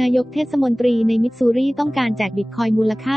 นายกเทศมนตรีในมิสซูรีต้องการแจกบิตคอยมูลค่า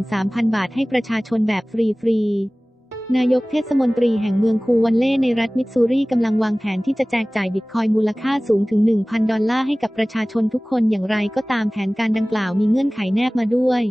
33,000 บาทให้ประชาชนแบบฟรีๆ นายกเทศมนตรีแห่งเมืองคูวันเล่ในรัฐมิสซูรีกำลังวางแผนที่จะแจกจ่ายบิตคอยมูลค่าสูงถึง 1,000 ดอลลาร์ให้กับประชาชนทุกคนอย่างไรก็ตามแผนการดังกล่าวมีเงื่อนไขแนบมาด้วย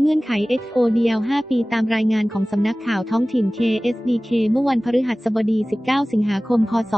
เงื่อนไข XODL 5 ปีตามรายงานของสำนักข่าวท้องถิ่น KSDK เมื่อวันพฤหัสบดี 19 สิงหาคม พศ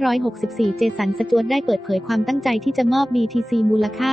2564 เจสันสจวตได้เปิดเผยความตั้งใจที่จะมอบ BTC มูลค่า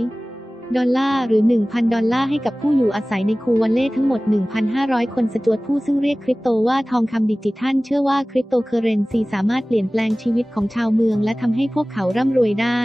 500 ดอลลาร์หรือ 1,000 ดอลลาร์ให้กับผู้อยู่อาศัยในคูวันเล่ทั้งหมด 1,500 คนสจวตผู้ซึ่งเรียกคริปโตว่าทองคำดิจิทัล เชื่อว่าคริปโตเคอเรนซีสามารถเปลี่ยนแปลงชีวิตของชาวเมือง และทำให้พวกเขาร่ำรวยได้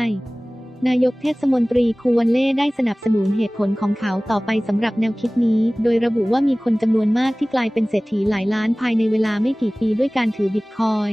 นายกเทศมนตรีคูวันเล่ได้สนับสนุนเหตุผลของเขาต่อไปสำหรับแนวคิดนี้ โดยระบุว่ามีคนจำนวนมากที่กลายเป็นเศรษฐีหลายล้านภายในเวลาไม่กี่ปีด้วยการถือบิตคอย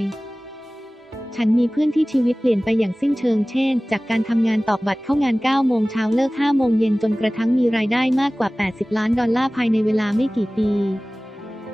ฉันมีเพื่อนที่ชีวิตเปลี่ยนไปอย่างสิ้นเชิงเช่น จากการทำงานตอกบัตรเข้างาน 9 โมงเช้าเลิก 5 โมงเย็นจนกระทั่งมีรายได้มากกว่า 80 ล้านดอลลาร์ภายในเวลาไม่กี่ปี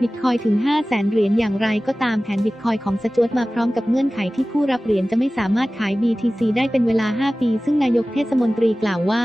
บิตคอยถึง 5 0 0แสนเหรียญอย่างไรก็ตามแผนบิตคอยของสจวตมาพร้อมกับเงื่อนไขที่ผู้รับเหรียญจะไม่สามารถขาย BTC ได้เป็นเวลา 5 ปี ซึ่งนายกเทศมนตรีกล่าวว่า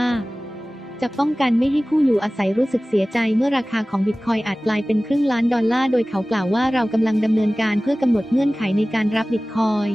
จะป้องกันไม่ให้ผู้อยู่อาศัยรู้สึกเสียใจเมื่อราคาของบิตคอยอาจกลายเป็นครึ่งล้านดอลลาร์โดยเขากล่าวว่าเรากำลังดำเนินการเพื่อกำหนดเงื่อนไขในการรับบิตคอย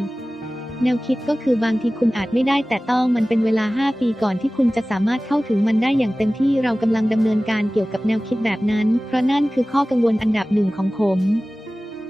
แนวคิดก็คือบางทีคุณอาจไม่ได้แต่ต้องมันเป็นเวลา 5 ปีก่อนที่คุณจะสามารถเข้าถึงมันได้อย่างเต็มที่เรากำลังดำเนินการเกี่ยวกับแนวคิดแบบนั้น เพราะนั่นคือข้อกังวลอันดับหนึ่งของผม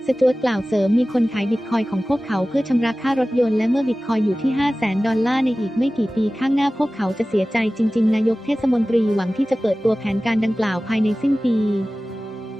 สจวตกล่าวเสริมมีคนขายบิตคอยของพวกเขาเพื่อชำระค่ารถยนต์และเมื่อบิตคอยอยู่ที่ 5 0 0แสนดอลลาร์ในอีกไม่กี่ปีข้างหน้าพวกเขาจะเสียใจจริง ๆ นายกเทศมนตรีหวังที่จะเปิดตัวแผนการดังกล่าวภายในสิ้นปี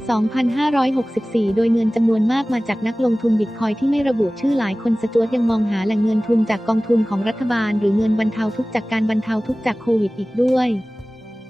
2564 โดยเงินจำนวนมากมาจากนักลงทุนบิตคอยที่ไม่ระบุชื่อหลายคนสจวตยังมองหาแหล่งเงินทุนจากกองทุนของรัฐบาล หรือเงินบรรเทาทุกข์จากการบรรเทาทุกข์จากโควิดอีกด้วย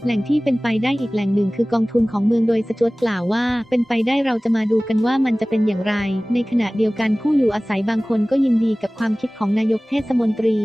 แหล่งที่เป็นไปได้อีกแหล่งหนึ่งคือกองทุนของเมืองโดยสจวตกล่าวว่า เป็นไปได้เราจะมาดูกันว่ามันจะเป็นอย่างไร ในขณะเดียวกันผู้อยู่อาศัยบางคนก็ยินดีกับความคิดของนายกเทศมนตรี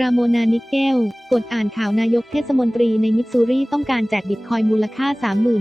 ราโมนานิกเกล กดอ่านข่าวนายกเทศมนตรีในมิสซูรีต้องการแจกบิตคอยน์มูลค่า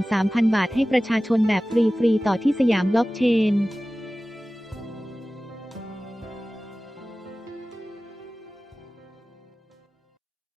33,000 บาทให้ประชาชนแบบฟรี ๆ ต่อที่สยามบล็อกเชน